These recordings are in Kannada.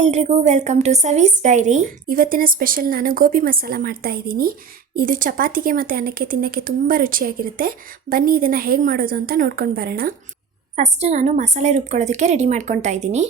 ಎಲ್ರಿಗೂ ವೆಲ್ಕಮ್ ಟು ಸವೀಸ್ ಡೈರಿ. ಇವತ್ತಿನ ಸ್ಪೆಷಲ್ ನಾನು ಗೋಬಿ ಮಸಾಲ ಮಾಡ್ತಾ ಇದ್ದೀನಿ. ಇದು ಚಪಾತಿಗೆ ಮತ್ತು ಅನ್ನಕ್ಕೆ ತಿನ್ನೋಕ್ಕೆ ತುಂಬ ರುಚಿಯಾಗಿರುತ್ತೆ. ಬನ್ನಿ ಇದನ್ನು ಹೇಗೆ ಮಾಡೋದು ಅಂತ ನೋಡ್ಕೊಂಡು ಬರೋಣ. ಫಸ್ಟ್ ನಾನು ಮಸಾಲೆ ರುಬ್ಕೊಳ್ಳೋದಕ್ಕೆ ರೆಡಿ ಮಾಡ್ಕೊತಾ ಇದ್ದೀನಿ.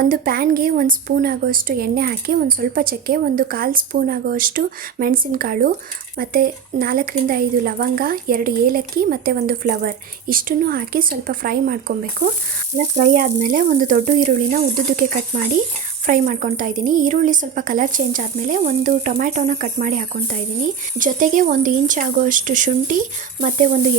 ಒಂದು ಪ್ಯಾನ್ಗೆ ಒಂದು ಸ್ಪೂನ್ ಆಗೋಷ್ಟು ಎಣ್ಣೆ ಹಾಕಿ, ಒಂದು ಸ್ವಲ್ಪ ಚಕ್ಕೆ, ಒಂದು ಕಾಲು ಸ್ಪೂನ್ ಆಗೋಷ್ಟು ಮೆಣಸಿನಕಾಳು, ಮತ್ತು ನಾಲ್ಕರಿಂದ ಐದು ಲವಂಗ, ಎರಡು ಏಲಕ್ಕಿ, ಮತ್ತು ಒಂದು ಫ್ಲವರ್ ಇಷ್ಟನ್ನು ಹಾಕಿ ಸ್ವಲ್ಪ ಫ್ರೈ ಮಾಡ್ಕೊಬೇಕು. ಎಲ್ಲ ಫ್ರೈ ಆದಮೇಲೆ ಒಂದು ದೊಡ್ಡ ಈರುಳ್ಳಿನ ಉದ್ದುದಕ್ಕೆ ಕಟ್ ಮಾಡಿ ಫ್ರೈ ಮಾಡ್ಕೊತಾ ಇದ್ದೀನಿ. ಈರುಳ್ಳಿ ಸ್ವಲ್ಪ ಕಲರ್ ಚೇಂಜ್ ಆದಮೇಲೆ ಒಂದು ಟೊಮ್ಯಾಟೋನ ಕಟ್ ಮಾಡಿ ಹಾಕ್ಕೊತಾ ಇದ್ದೀನಿ. ಜೊತೆಗೆ ಒಂದು ಇಂಚ್ ಆಗೋಷ್ಟು ಶುಂಠಿ ಮತ್ತು ಒಂದು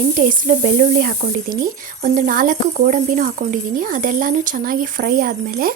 ಎಂಟು ಎಸಲು ಬೆಳ್ಳುಳ್ಳಿ ಹಾಕ್ಕೊಂಡಿದ್ದೀನಿ ಒಂದು ನಾಲ್ಕು ಗೋಡಂಬಿನೂ ಹಾಕ್ಕೊಂಡಿದ್ದೀನಿ ಅದೆಲ್ಲನೂ ಚೆನ್ನಾಗಿ ಫ್ರೈ ಆದಮೇಲೆ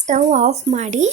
ಸ್ಟವ್ ಆಫ್ ಮಾಡಿ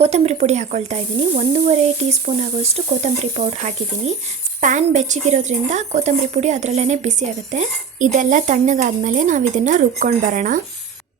ಕೊತ್ತಂಬರಿ ಪುಡಿ ಹಾಕ್ಕೊಳ್ತಾ ಇದ್ದೀನಿ. ಒಂದೂವರೆ ಟೀ ಸ್ಪೂನ್ ಆಗೋಷ್ಟು ಕೊತ್ತಂಬರಿ ಪೌಡ್ರ್ ಹಾಕಿದ್ದೀನಿ. ಪ್ಯಾನ್ ಬೆಚ್ಚಗಿರೋದ್ರಿಂದ ಕೊತ್ತಂಬರಿ ಪುಡಿ ಅದರಲ್ಲೇ ಬಿಸಿ ಆಗುತ್ತೆ. ಇದೆಲ್ಲ ತಣ್ಣಗಾದ್ಮೇಲೆ ನಾವು ಇದನ್ನು ರುಬ್ಕೊಂಡು ಬರೋಣ.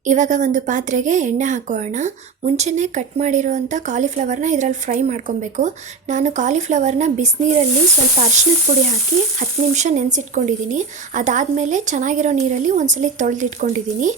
ಇವಾಗ ಒಂದು ಪಾತ್ರೆಗೆ ಎಣ್ಣೆ ಹಾಕೋಣ. ಮುಂಚೆನೇ ಕಟ್ ಮಾಡಿರೋವಂಥ ಕಾಲಿಫ್ಲವರ್ನ ಇದರಲ್ಲಿ ಫ್ರೈ ಮಾಡ್ಕೊಬೇಕು. ನಾನು ಕಾಲಿಫ್ಲವರ್ನ ಬಿಸಿನೀರಲ್ಲಿ ಸ್ವಲ್ಪ ಅರ್ಶಿನದ ಪುಡಿ ಹಾಕಿ ಹತ್ತು ನಿಮಿಷ ನೆನೆಸಿಟ್ಕೊಂಡಿದ್ದೀನಿ ಅದಾದಮೇಲೆ ಚೆನ್ನಾಗಿರೋ ನೀರಲ್ಲಿ ಒಂದ್ಸಲಿ ತೊಳೆದಿಟ್ಕೊಂಡಿದ್ದೀನಿ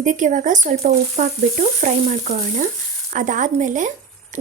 ಇದಕ್ಕೆ ಇವಾಗ ಸ್ವಲ್ಪ ಉಪ್ಪು ಹಾಕ್ಬಿಟ್ಟು ಫ್ರೈ ಮಾಡ್ಕೊಳ್ಳೋಣ. ಅದಾದಮೇಲೆ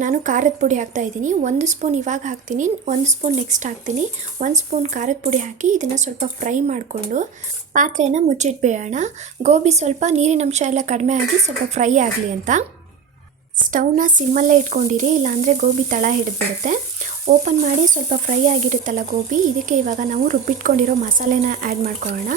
ನಾನು ಖಾರದ ಪುಡಿ ಹಾಕ್ತಾ ಇದ್ದೀನಿ. ಒಂದು ಸ್ಪೂನ್ ಇವಾಗ ಹಾಕ್ತೀನಿ. ಒಂದು ಸ್ಪೂನ್ ನೆಕ್ಸ್ಟ್ ಹಾಕ್ತೀನಿ. ಒಂದು ಸ್ಪೂನ್ ಖಾರದ ಪುಡಿ ಹಾಕಿ ಇದನ್ನು ಸ್ವಲ್ಪ ಫ್ರೈ ಮಾಡಿಕೊಂಡು ಪಾತ್ರೆನ ಮುಚ್ಚಿಟ್ಬಿಡೋಣ. ಗೋಬಿ ಸ್ವಲ್ಪ ನೀರಿನ ಅಂಶ ಎಲ್ಲ ಕಡಿಮೆ ಆಗಿ ಸ್ವಲ್ಪ ಫ್ರೈ ಆಗಲಿ ಅಂತ. ಸ್ಟವ್ನ ಸಿಮ್ಮಲ್ಲೇ ಇಟ್ಕೊಂಡಿರಿ. ಇಲ್ಲಾಂದರೆ ಗೋಬಿ ತಳ ಹಿಡಿದ್ಬಿಡುತ್ತೆ. ಓಪನ್ ಮಾಡಿ ಸ್ವಲ್ಪ ಫ್ರೈ ಆಗಿರುತ್ತಲ್ಲ ಗೋಬಿ, ಇದಕ್ಕೆ ಇವಾಗ ನಾವು ರುಬ್ಬಿಟ್ಕೊಂಡಿರೋ ಮಸಾಲೆನ ಆ್ಯಡ್ ಮಾಡ್ಕೊಳ್ಳೋಣ.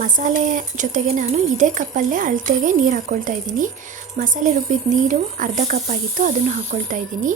ಮಸಾಲೆ ಜೊತೆಗೆ ನಾನು ಇದೇ ಕಪ್ಪಲ್ಲೇ ಅಳತೆಗೆ ನೀರು ಹಾಕ್ಕೊಳ್ತಾ ಇದ್ದೀನಿ. ಮಸಾಲೆ ರುಬ್ಬಿದ ನೀರು ಅರ್ಧ ಕಪ್ ಆಗಿತ್ತು, ಅದನ್ನು ಹಾಕ್ಕೊಳ್ತಾ ಇದ್ದೀನಿ.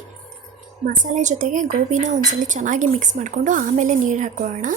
ಮಸಾಲೆ ಜೊತೆಗೆ ಗೋಬಿನ ಒಂದ್ಸಲಿ ಚೆನ್ನಾಗಿ ಮಿಕ್ಸ್ ಮಾಡಿಕೊಂಡು ಆಮೇಲೆ ನೀರು ಹಾಕ್ಕೊಳ್ಳೋಣ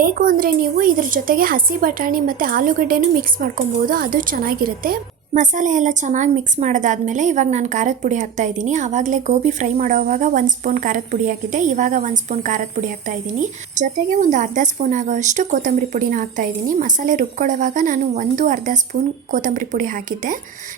ಬೇಕು ಅಂದರೆ ನೀವು ಇದ್ರ ಜೊತೆಗೆ ಹಸಿ ಬಟಾಣಿ ಮತ್ತು ಆಲೂಗಡ್ಡೆನೂ ಮಿಕ್ಸ್ ಮಾಡ್ಕೊಬೋದು, ಅದು ಚೆನ್ನಾಗಿರುತ್ತೆ. ಮಸಾಲೆ ಎಲ್ಲ ಚೆನ್ನಾಗಿ ಮಿಕ್ಸ್ ಮಾಡೋದಾದಮೇಲೆ ಇವಾಗ ನಾನು ಖಾರದ ಪುಡಿ ಹಾಕ್ತಾ ಇದ್ದೀನಿ. ಆವಾಗಲೇ ಗೋಬಿ ಫ್ರೈ ಮಾಡೋವಾಗ ಒಂದು ಸ್ಪೂನ್ ಖಾರದ ಪುಡಿ ಹಾಕಿದ್ದೆ. ಇವಾಗ ಒಂದು ಸ್ಪೂನ್ ಖಾರದ ಪುಡಿ ಹಾಕ್ತಾ ಇದ್ದೀನಿ. ಜೊತೆಗೆ ಒಂದು ಅರ್ಧ ಸ್ಪೂನ್ ಆಗೋಷ್ಟು ಕೊತ್ತಂಬರಿ ಪುಡಿನ ಹಾಕ್ತಾ ಇದ್ದೀನಿ. ಮಸಾಲೆ ರುಬ್ಕೊಳ್ಳೋವಾಗ ನಾನು ಒಂದು ಅರ್ಧ ಸ್ಪೂನ್ ಕೊತ್ತಂಬರಿ ಪುಡಿ ಹಾಕಿದ್ದೆ.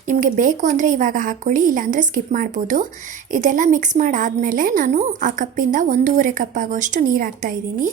ನಿಮಗೆ ಬೇಕು ಅಂದರೆ ಇವಾಗ ಹಾಕ್ಕೊಳ್ಳಿ ಇಲ್ಲಾಂದರೆ ಸ್ಕಿಪ್ ಮಾಡ್ಬೋದು. ಇದೆಲ್ಲ ಮಿಕ್ಸ್ ಮಾಡಾದಮೇಲೆ ನಾನು ಆ ಕಪ್ಪಿಂದ ಒಂದೂವರೆ ಕಪ್ ಆಗೋಷ್ಟು ನೀರು ಹಾಕ್ತಾ ಇದ್ದೀನಿ.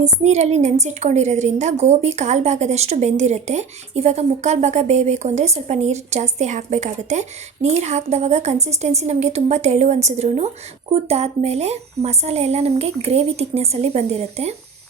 ಬಿಸಿನೀರಲ್ಲಿ ನೆನೆಸಿಟ್ಕೊಂಡಿರೋದ್ರಿಂದ ಗೋಬಿ ಕಾಲು ಭಾಗದಷ್ಟು ಬೆಂದಿರುತ್ತೆ. ಇವಾಗ ಮುಕ್ಕಾಲು ಭಾಗ ಬೇಯಬೇಕು ಅಂದರೆ ಸ್ವಲ್ಪ ನೀರು ಜಾಸ್ತಿ ಹಾಕಬೇಕಾಗತ್ತೆ. ನೀರು ಹಾಕಿದವಾಗ ಕನ್ಸಿಸ್ಟೆನ್ಸಿ ನಮಗೆ ತುಂಬ ತೆಳು ಅನಿಸಿದ್ರು ಕುದ್ದಾದಮೇಲೆ ಮಸಾಲೆ ಎಲ್ಲ ನಮಗೆ ಗ್ರೇವಿ ತಿಕ್ನೆಸ್ಸಲ್ಲಿ ಬಂದಿರುತ್ತೆ.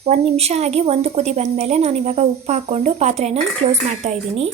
ಒಂದು ನಿಮಿಷ ಆಗಿ ಒಂದು ಕುದಿ ಬಂದಮೇಲೆ ನಾನು ಇವಾಗ ಉಪ್ಪು ಹಾಕ್ಕೊಂಡು ಪಾತ್ರೆನ ಕ್ಲೋಸ್ ಮಾಡ್ತಾ ಇದ್ದೀನಿ.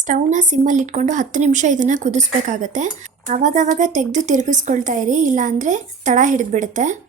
ಸ್ಟವ್ನ ಸಿಮ್ಮಲ್ಲಿ ಇಟ್ಕೊಂಡು ಹತ್ತು ನಿಮಿಷ ಇದನ್ನು ಕುದಿಸ್ಬೇಕಾಗತ್ತೆ. ಆವಾಗವಾಗ ತೆಗೆದು ತಿರುಗಿಸ್ಕೊಳ್ತಾ ಇರಿ, ಇಲ್ಲಾಂದರೆ ತಳ ಹಿಡಿದ್ಬಿಡುತ್ತೆ.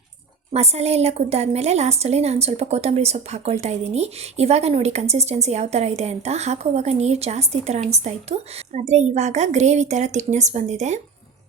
ಮಸಾಲೆ ಎಲ್ಲ ಕುದ್ದಾದಮೇಲೆ ಲಾಸ್ಟಲ್ಲಿ ನಾನು ಸ್ವಲ್ಪ ಕೊತ್ತಂಬರಿ ಸೊಪ್ಪು ಹಾಕ್ಕೊಳ್ತಾ ಇದ್ದೀನಿ. ಇವಾಗ ನೋಡಿ ಕನ್ಸಿಸ್ಟೆನ್ಸಿ ಯಾವ ಥರ ಇದೆ ಅಂತ. ಹಾಕುವಾಗ ನೀರು ಜಾಸ್ತಿ ಥರ ಅನಿಸ್ತಾ ಇತ್ತು. ಆದರೆ ಇವಾಗ ಗ್ರೇವಿ ಥರ ತಿಕ್ನೆಸ್ ಬಂದಿದೆ.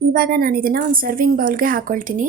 ಇವಾಗ ನಾನು ಇದನ್ನು ಒಂದು ಸರ್ವಿಂಗ್ ಬೌಲ್ಗೆ ಹಾಕ್ಕೊಳ್ತೀನಿ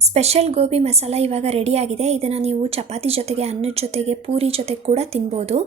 ಸ್ಪೆಷಲ್ ಗೋಬಿ ಮಸಾಲ ಇವಾಗ ರೆಡಿಯಾಗಿದೆ ಇದನ್ನು ನೀವು ಚಪಾತಿ ಜೊತೆಗೆ, ಅನ್ನದ ಜೊತೆಗೆ, ಪೂರಿ ಜೊತೆಗೆ ಕೂಡ ತಿನ್ಬೋದು.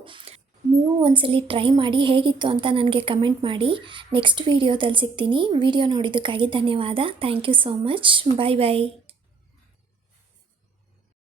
ನೀವು ಒಂದ್ಸಲಿ ಟ್ರೈ ಮಾಡಿ ಹೇಗಿತ್ತು ಅಂತ ನನಗೆ ಕಮೆಂಟ್ ಮಾಡಿ. ನೆಕ್ಸ್ಟ್ ವೀಡಿಯೋದಲ್ಲಿ ಸಿಗ್ತೀನಿ. ವಿಡಿಯೋ ನೋಡಿದ್ದಕ್ಕಾಗಿ ಧನ್ಯವಾದ. Thank you so much bye bye